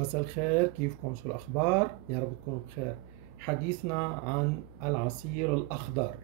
مساء الخير كيفكم؟ شو الأخبار؟ يا رب تكونوا بخير. حديثنا عن العصير الأخضر.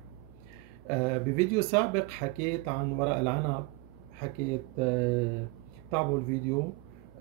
آه، بفيديو سابق حكيت عن ورق العنب حكيت آه، تابعوا الفيديو.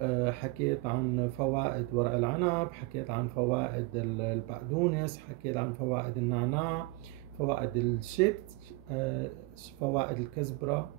آه، حكيت عن فوائد ورق العنب حكيت عن فوائد البقدونس حكيت عن فوائد النعناع فوائد الشت فوائد الكزبرة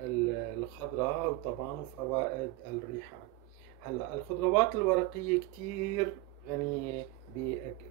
الخضراء وطبعا وفوائد الريحان هلأ الخضروات الورقية كتير غنية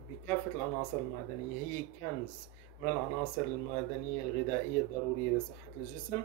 بكافة العناصر المعدنية. هي كنز من العناصر المعدنية الغذائية الضرورية لصحة الجسم.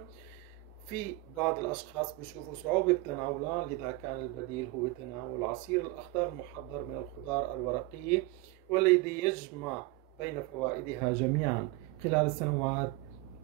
في بعض الأشخاص بيشوفوا صعوبة بتناولها لذا كان البديل هو تناول العصير الأخضر محضر من الخضار الورقية والذي يجمع بين فوائدها جميعا. خلال السنوات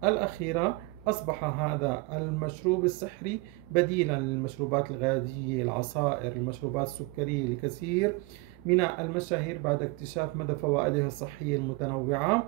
الأخيرة أصبح هذا المشروب السحري بديلا للمشروبات الغازية العصائر المشروبات السكرية لكثير من المشاهير بعد اكتشاف مدى فوائده الصحية المتنوعة.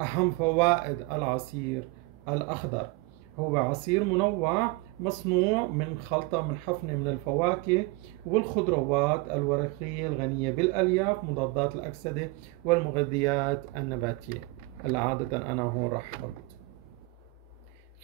أهم فوائد العصير الأخضر هو عصير منوع مصنوع من خلطة من حفنة من الفواكه والخضروات الورقية الغنية بالألياف مضادات الأكسدة والمغذيات النباتية. هلا عادة أنا هون رح أحط.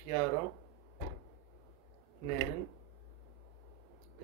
خيارة اثنين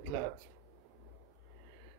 ثلاثة.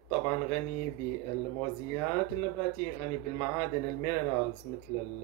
طبعا غني بالمغذيات النباتية غني بالمعادن ال minerals مثل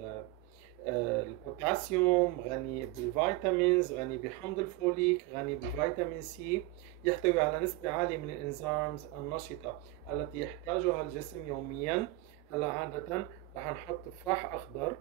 آه، البوتاسيوم غني بالفيتامينز غني بحمض الفوليك غني بفيتامين C. يحتوي على نسبة عالية من ال enzymes النشطة التي يحتاجها الجسم يوميا. هلأ عادة رح نحط تفاح أخضر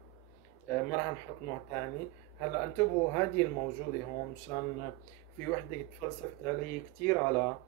آه، ما رح نحط نوع ثاني هلا انتبهوا هذه الموجودة هون مشان في وحدة تفلسفت علي كثير على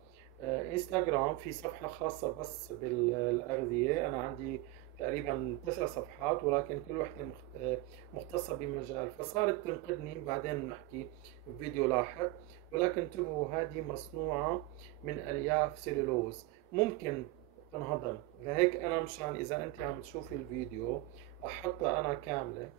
آه، انستغرام في صفحة خاصة بس بالأغذية. أنا عندي تقريبا تسع صفحات ولكن كل وحدة آه، مختصة بمجال. فصارت تنقدني بعدين نحكي بفيديو لاحق. ولكن انتبهوا هذه مصنوعة من ألياف سيلولوز. ممكن تنهضم. لهيك أنا مشان إذا أنت عم تشوفي الفيديو أحطها أنا كاملة.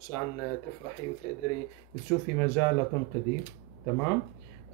عشان تفرحي وتقدري تشوفي مجال لتنقذي تمام؟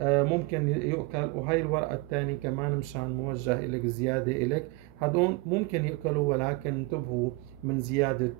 آه ممكن يؤكل وهي الورقة الثانية كمان مشان موجه إلك زيادة إلك. هدول ممكن يأكلوا ولكن انتبهوا من زيادة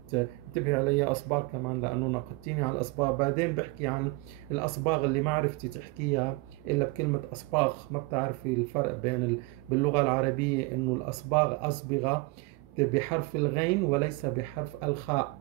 انتبهي علي أصباغ كمان لأنه نقدتيني على الأصباغ. بعدين بحكي عن الأصباغ اللي ما عرفتي تحكيها إلا بكلمة أصباغ. ما بتعرفي الفرق بين ال... باللغة العربية إنه الأصباغ أصبغة بحرف الغين وليس بحرف الخاء.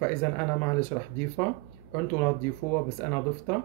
فإذا أنا معلش رح ضيفها. أنتم لا تضيفوها بس أنا ضفتها.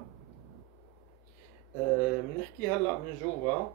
بنحكي أه هلأ من جوا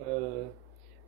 أه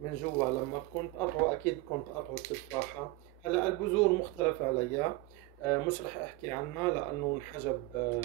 من جوا لما كنت قطعه أكيد كنت قطعه التفاحة. هلأ البذور مختلف عليها أه مش رح أحكي عنها لأنه انحجب أه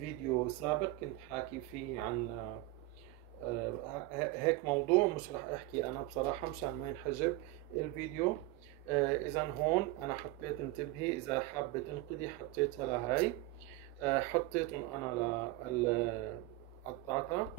فيديو سابق كنت حاكي فيه عن أه هيك موضوع مش رح أحكي أنا بصراحة مشان ما ينحجب الفيديو. آه إذا هون أنا حطيت انتبهي إذا حابة تنقدي حطيتها لهي. آه حطيتهم أنا للقطعتها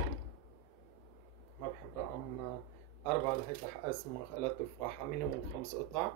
ما بحب رقم أربعة لهيك رح أقسم على تفاحة مينيموم خمس قطع.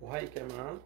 وهي كمان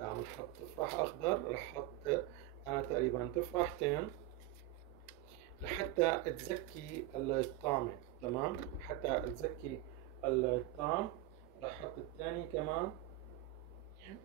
عم نحط تفاح أخضر رح أحط أنا تقريبا تفاحتين لحتى تزكي الطعمة. تمام؟ حتى تزكي الطعم رح أحط الثاني كمان.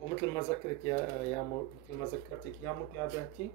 ومثل ما ذكرت يا يا مثل ما ذكرتك يا متابعتي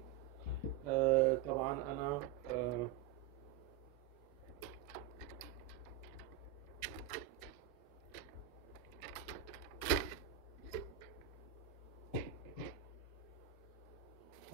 آه طبعا أنا آه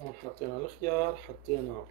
هون حطينا الخيار حطينا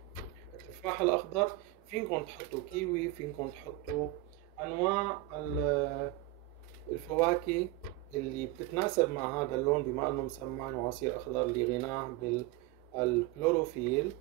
التفاح الأخضر. فينكم تحطوا كيوي؟ فينكم تحطوا أنواع الفواكه اللي بتتناسب مع هذا اللون بما إنه مسمينه عصير أخضر لغناه بالكلوروفيل.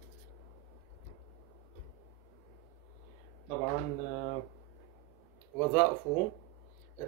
طبعا آه، وظائفه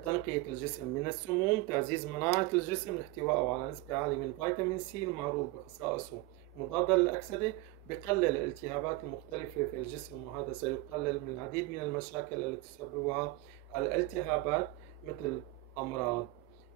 تنقية الجسم من السموم تعزيز مناعة الجسم لاحتوائه على نسبة عالية من فيتامين C المعروف بخصائصه مضادة للأكسدة بقلل الالتهابات المختلفة في الجسم وهذا سيقلل من العديد من المشاكل التي تسببها الالتهابات مثل أمراض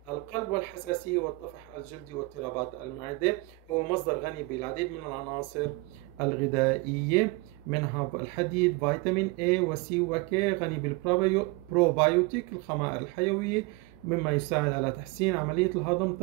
القلب والحساسية والطفح الجلدي واضطرابات المعدة هو مصدر غني بالعديد من العناصر الغذائية منها الحديد فيتامين A و C و K غني بالبروبايوتيك الخمائر الحيوية مما يساعد على تحسين عملية الهضم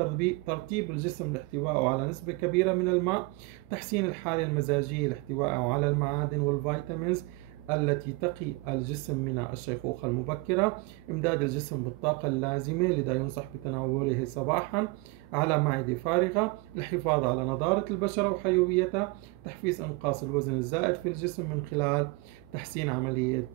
ترطيب الجسم لاحتوائه على نسبة كبيرة من الماء تحسين الحالة المزاجية لاحتوائه على المعادن والفيتامينز التي تقي الجسم من الشيخوخة المبكرة إمداد الجسم بالطاقة اللازمة لذا ينصح بتناوله صباحا على معدة فارغة الحفاظ على نضارة البشرة وحيويتها تحفيز إنقاص الوزن الزائد في الجسم من خلال تحسين عملية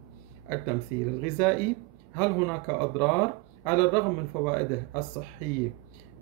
التمثيل الغذائي هل هناك أضرار؟ على الرغم من فوائده الصحية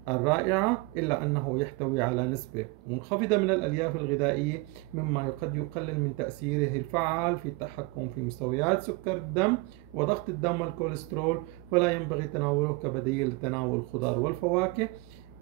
الرائعة إلا أنه يحتوي على نسبة منخفضة من الألياف الغذائية مما قد يقلل من تأثيره الفعال في التحكم في مستويات سكر الدم وضغط الدم والكوليسترول فلا ينبغي تناوله كبديل لتناول الخضار والفواكه.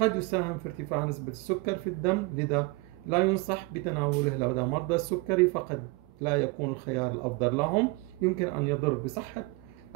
قد يساهم في ارتفاع نسبة السكر في الدم لذا لا ينصح بتناوله لدى مرضى السكري فقد لا يكون الخيار الأفضل لهم. يمكن أن يضر بصحة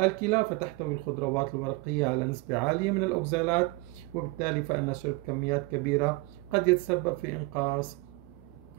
الكلى فتحتوي الخضروات الورقية على نسبة عالية من الأوكزالات وبالتالي فإن شرب كميات كبيرة قد يتسبب في إنقاص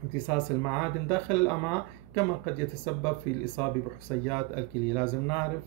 امتصاص المعادن داخل الأمعاء كما قد يتسبب في الإصابة بحسيات الكلى لازم نعرف.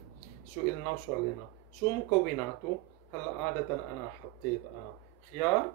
شو إلنا وشو علينا؟ شو مكوناته؟ هلأ عادة أنا حطيت أنا خيار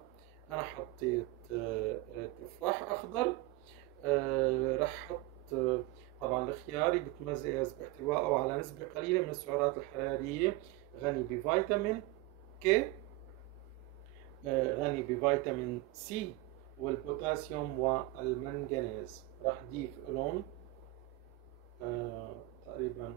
أنا حطيت آه، آه، تفاح أخضر آه، رح الخيار بيتميز باحتوائه على نسبة قليلة من السعرات الحرارية. غني بفيتامين K غني بفيتامين C والبوتاسيوم والمنغنيز. راح ضيف لهم آه تقريبا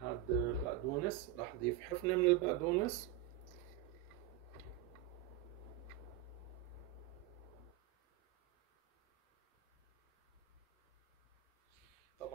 هذا بقدونس راح ضيف حفنة من البقدونس.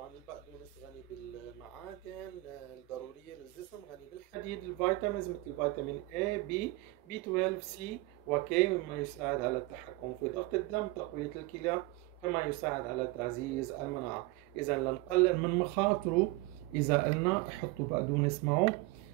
طبعا البقدونس غني بالمعادن الضرورية للجسم غني بالحديد. الفيتامينز مثل فيتامين A B B12 C وK مما يساعد على التحكم في ضغط الدم تقوية الكلى كما يساعد على تعزيز المناعة. اذا لنقلل من مخاطره. إذا قلنا حطوا بقدونس معه.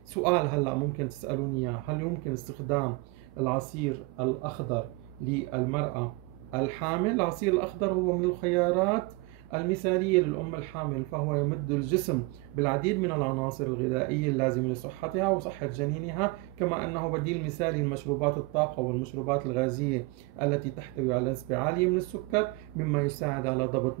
سؤال هلأ ممكن تسألوني إياه. هل يمكن استخدام العصير الأخضر للمرأة الحامل؟ العصير الأخضر هو من الخيارات. المثالية للأم الحامل فهو يمد الجسم بالعديد من العناصر الغذائية اللازمة لصحتها وصحة جنينها كما أنه بديل مثالي لمشروبات الطاقة والمشروبات الغازية التي تحتوي على نسبة عالية من السكر مما يساعد على ضبط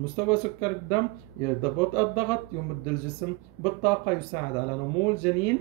مستوى سكر الدم يضبط الضغط يمد الجسم بالطاقة يساعد على نمو الجنين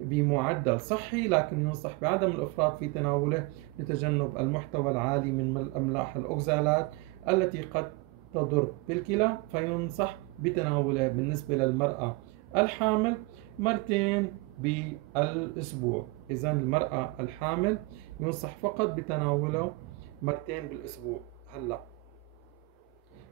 بمعدل صحي لكن ينصح بعدم الإفراط في تناوله لتجنب المحتوى العالي من الاملاح الاوكزالات التي قد تضر بالكلى فينصح بتناولها بالنسبة للمرأة الحامل مرتين بالأسبوع. إذا المرأة الحامل ينصح فقط بتناوله مرتين بالأسبوع. هلا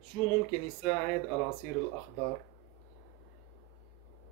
شو ممكن يساعد العصير الأخضر؟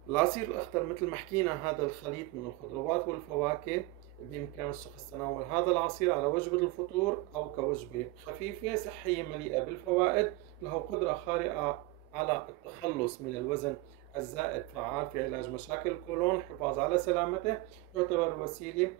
العصير الأخضر مثل ما حكينا هذا الخليط من الخضروات والفواكه بإمكان الشخص تناول هذا العصير على وجبة الفطور أو كوجبة. خفيفة صحية مليئة بالفوائد له قدرة خارقة على التخلص من الوزن الزائد فعال في علاج مشاكل القولون الحفاظ على سلامته. يعتبر وسيلة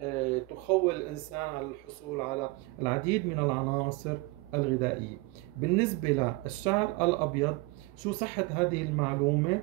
آه، تخول الإنسان على الحصول على العديد من العناصر الغذائية. بالنسبة للشعر الأبيض شو صحة هذه المعلومة؟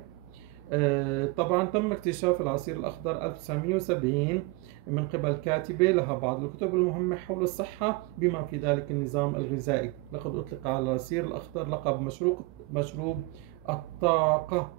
طبعا تم اكتشاف العصير الأخضر 1970 من قبل كاتبة لها بعض الكتب المهمة حول الصحة بما في ذلك النظام الغذائي. لقد أطلق على العصير الأخضر لقب مشروب مشروب الطاقة.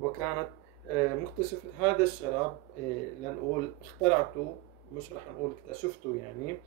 وكانت آه، مكتشفة هذا الشراب آه، لنقول اخترعته مش رح نقول اكتشفته يعني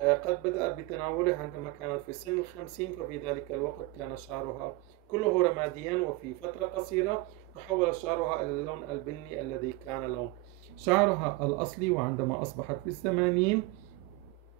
قد بدأت بتناوله عندما كانت في سن الخمسين ففي ذلك الوقت كان شعرها كله رماديا وفي فترة قصيرة تحول شعرها إلى اللون البني الذي كان لون. شعرها الأصلي وعندما أصبحت في الثمانين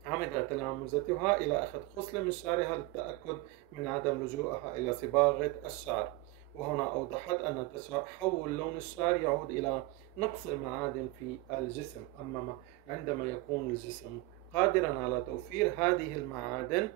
عمد تلامذتها إلى أخذ خصلة من شعرها للتأكد من عدم لجوءها إلى صباغة الشعر. وهنا أوضحت أن تحول لون الشعر يعود إلى نقص المعادن في الجسم أما عندما يكون الجسم قادرا على توفير هذه المعادن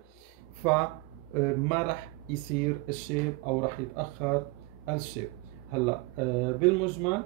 فما رح يصير الشيب أو رح يتأخر الشيب. هلأ آه، بالمجمل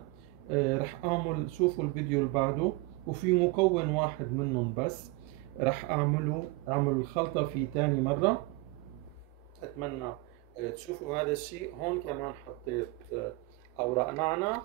آه، رح أعمل شوفوا الفيديو اللي بعده وفي مكون واحد منهم بس رح أعمله أعمل الخلطة في تاني مرة. أتمنى آه، تشوفوا هذا الشيء. هون كمان حطيت آه، أوراق نعنع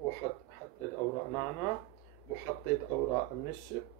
وحط حطيت أوراق نعنع وحطيت أوراق من الشبت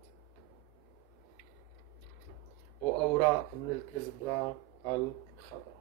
وأوراق من الكزبره الخضراء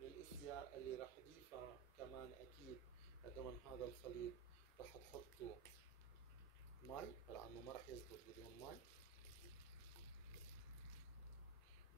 من الأشياء اللي راح أضيفها كمان أكيد ضمن هذا الخليط راح تحطوا مي لأنه ما راح يزبط بدون مي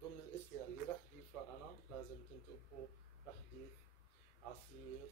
ضمن الأشياء اللي راح أضيفها أنا لازم تنتبهوا راح أضيف عصير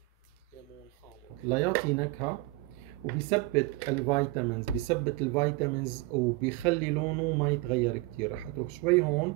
ليعطي نكهه وبيثبت ال vitamins بيثبت ال vitamins وبيخلي لونه ما يتغير كتير. رح أترك شوي هون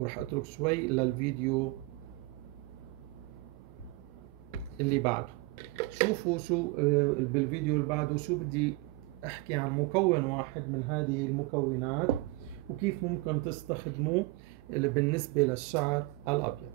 ورح أترك شوي للفيديو اللي بعده. شوفوا شو آه، بالفيديو اللي بعده شو بدي أحكي عن مكون واحد من هذه المكونات وكيف ممكن تستخدموه بالنسبة للشعر الأبيض.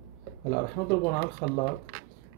هلأ رح نضربهم على الخلاط.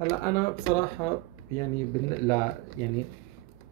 هلا أنا بصراحة يعني بن... لا يعني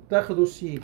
تاخذوا شيء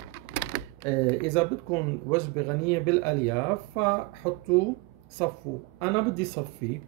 آه، إذا بدكم وجبة غنية بالألياف فحطوا صفوا. أنا بدي صفي.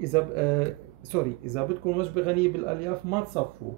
إذا آه سوري إذا بدكم وجبة غنية بالألياف ما تصفوا.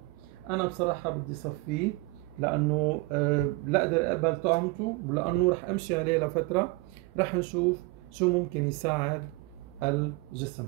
أنا بصراحة بدي صفيه لأنه آه لا أقدر أقبل طعمته ولأنه رح أمشي عليه لفترة. رح نشوف شو ممكن يساعد الجسم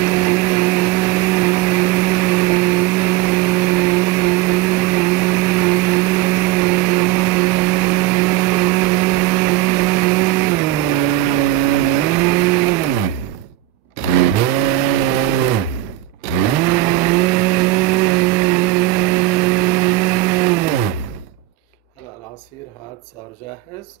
صار جاهز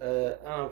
آه، أنا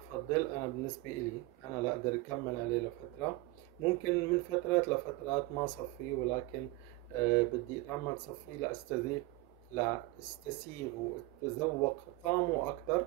بفضل أنا بالنسبة لي أنا لا أقدر أكمل عليه لفترة. ممكن من فترات لفترات ما صفيه ولكن آه، بدي أتعمد صفيه لاستذيق لأستسيغ وأتذوق طعمه أكثر.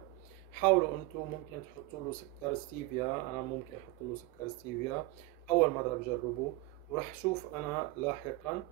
حاولوا أنتم ممكن تحطوا له سكر ستيفيا. أنا ممكن أحط له سكر ستيفيا. أول مرة بجربه. وراح أشوف أنا لاحقا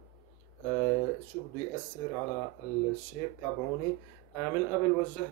آه، شو بده يأثر على ال shape تابعوني أنا من قبل وجهت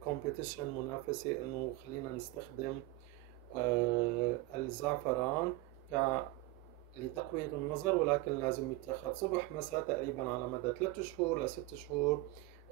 competition آه، منافسة إنه خلينا نستخدم آه، الزعفران ك لتقوية النظر ولكن لازم يتخذ صبح مساء تقريبا على مدى ثلاثة شهور لست شهور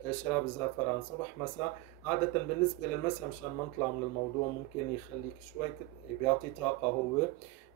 آه، شراب الزعفران. صبح مساء عادة بالنسبة للمساء مشان ما نطلع من الموضوع ممكن يخليك شوي بيعطي طاقة هو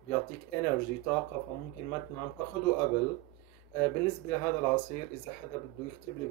بيعطيك energy طاقة فممكن ما تنام. تاخده قبل. آه، بالنسبة لهذا العصير إذا حدا بده يكتب لي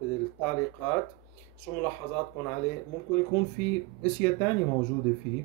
بالتعليقات شو ملاحظاتكم عليه ممكن يكون في أشياء تانية موجودة فيه.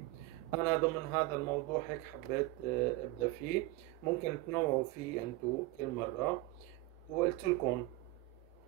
أنا ضمن هذا الموضوع هيك حبيت آه، أبدأ فيه. ممكن تنوعوا فيه أنتو كل مرة. وقلت لكم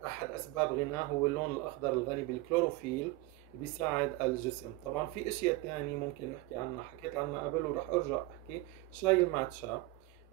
أحد أسباب غناه هو اللون الأخضر الغني بالكلوروفيل بيساعد الجسم. طبعا في أشياء تانية ممكن نحكي عنها. حكيت عنها قبل وراح أرجع أحكي. شاي ال matcha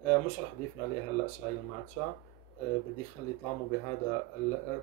آه، مش رح اضيف عليه هلأ شاي ال matcha. آه، بدي اخلي طعمه بهذا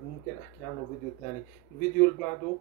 ممكن أحكي عنه فيديو ثاني الفيديو اللي بعده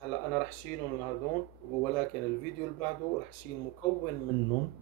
هلا أنا رح شيلهم لهذون ولكن الفيديو اللي بعده رح شيل مكون منهم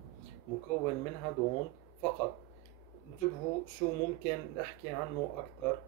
مكون من هذون فقط. انتبهوا شو ممكن نحكي عنه أكثر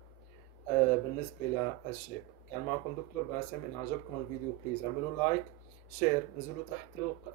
آه، بالنسبة لل shape. كان معكم دكتور باسم إن عجبكم الفيديو please اعملوا like share نزلوا تحت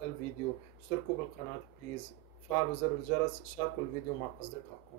الفيديو اشتركوا بالقناة please فعلوا زر الجرس شاركوا الفيديو مع أصدقائكم.